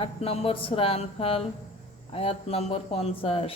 আট নম্বর সুরা আনফাল, আয়াত নম্বর পঞ্চাশ।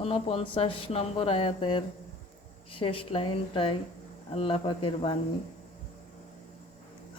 ঊনপঞ্চাশ নম্বর আয়াতের শেষ লাইনটাই আল্লাহ পাকের বাণী।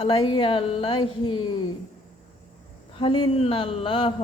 আলাইয়া আল্লাহি ফালিন্নাল্লাহ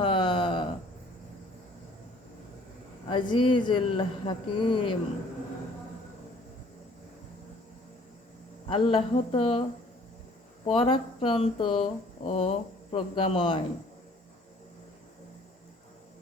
আজিজুল হাকিম। আল্লাহ তো পরাক্রান্ত ও প্রজ্ঞাময়।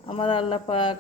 আমার আল্লাপাক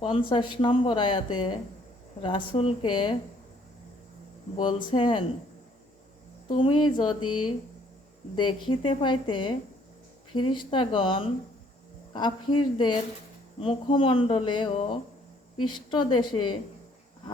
পঞ্চাশ নম্বর আয়াতে রাসুলকে বলছেন, তুমি যদি দেখিতে পাইতে ফিরিস্তাগণ কাফিরদের মুখমণ্ডলে ও পৃষ্ঠদেশে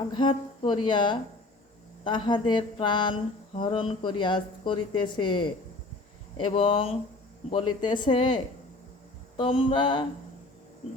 আঘাত করিয়া তাহাদের প্রাণ হরণ করিয়া করিতেছে এবং বলিতেছে, তোমরা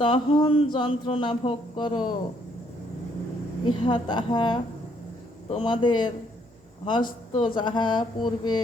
দহন যন্ত্রণা ভোগ করো। ইহা তাহা তোমাদের হস্ত যাহা পূর্বে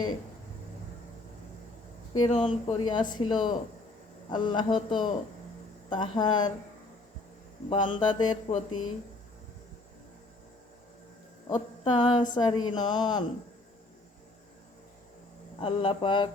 প্রেরণ করিয়াছিল, আল্লাহ তো তাহার বান্দাদের প্রতি অত্যাচারী নন আল্লাহ পাক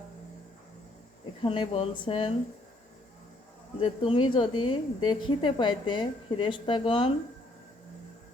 এখানে বলছেন যে, তুমি যদি দেখিতে পাইতে ফিরেস্তাগণ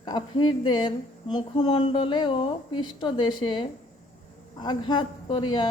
কাফিরদের মুখমণ্ডলে ও পৃষ্ঠদেশে আঘাত করিয়া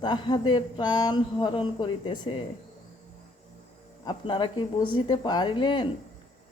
তাহাদের প্রাণ হরণ করিতেছে। আপনারা কি বুঝিতে পারিলেন?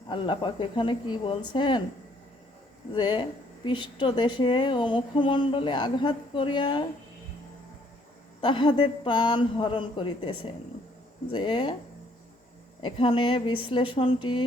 আল্লাপাক এখানে কি বলছেন? যে পৃষ্ঠদেশে ও মুখমণ্ডলে আঘাত করিয়া তাহাদের প্রাণ হরণ করিতেছেন। যে এখানে বিশ্লেষণটি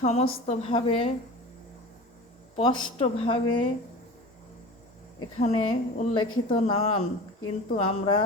সমস্তভাবে, স্পষ্টভাবে এখানে উল্লেখিত নন, কিন্তু আমরা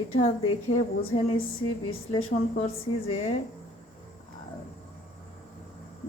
এটা দেখে বুঝে নিচ্ছি, বিশ্লেষণ করছি যে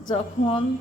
যখন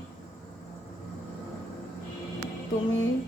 তুমি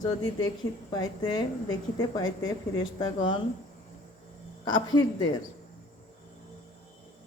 যদি দেখি পাইতে, দেখিতে পাইতে ফিরেস্তাগণ কাফিরদের,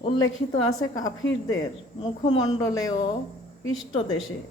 উল্লেখিত আছে কাফিরদের মুখমণ্ডলে ও পৃষ্ঠদেশে।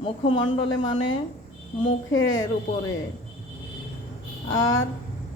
মুখমণ্ডলে মানে মুখের উপরে। আর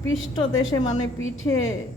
পৃষ্ঠদেশে মানে পিঠে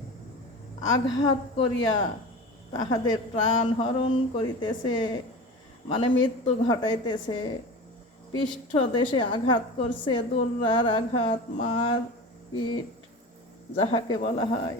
আঘাত করিয়া তাহাদের প্রাণ হরণ করিতেছে মানে মৃত্যু ঘটাইতেছে। পৃষ্ঠ দেশে আঘাত করছে দোলরার আঘাত, মার পিঠ, যাহাকে বলা হয়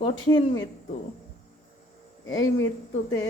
কঠিন মৃত্যু। এই মৃত্যুতে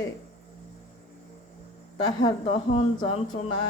তাহার দহন যন্ত্রণা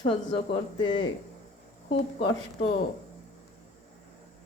সহ্য করতে খুব কষ্ট।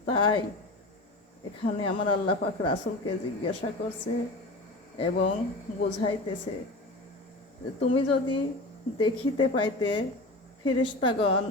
তাই এখানে আমার আল্লাহ পাক রাসুলকে জিজ্ঞাসা করছে এবং বোঝাইতেছে তুমি যদি দেখিতে পাইতে ফিরিস্তাগণ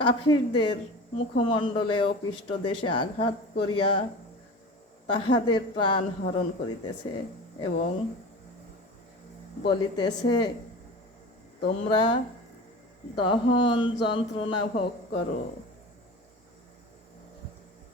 কাফিরদের মুখমণ্ডলে ও পৃষ্ঠদেশে আঘাত করিয়া তাহাদের প্রাণ হরণ করিতেছে এবং বলিতেছে, তোমরা দহন যন্ত্রণা ভোগ করো।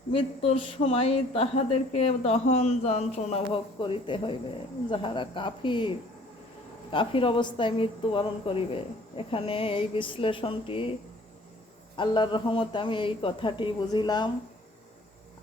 মৃত্যুর সময় তাহাদেরকে দহন যন্ত্রণা ভোগ করিতে হইবে। যাহারা কাফির কাফির অবস্থায় মৃত্যুবরণ করিবে। এখানে এই বিশ্লেষণটি আল্লাহর রহমতে আমি এই কথাটি বুঝিলাম।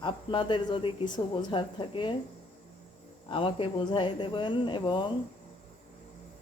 আপনাদের যদি কিছু বোঝার থাকে, আমাকে বোঝাই দেবেন এবং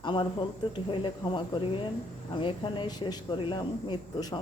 আমার ভুল ত্রুটি হইলে ক্ষমা করিবেন। আমি এখানেই শেষ করিলাম মৃত্যু সম